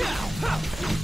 Breakdown!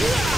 Yeah!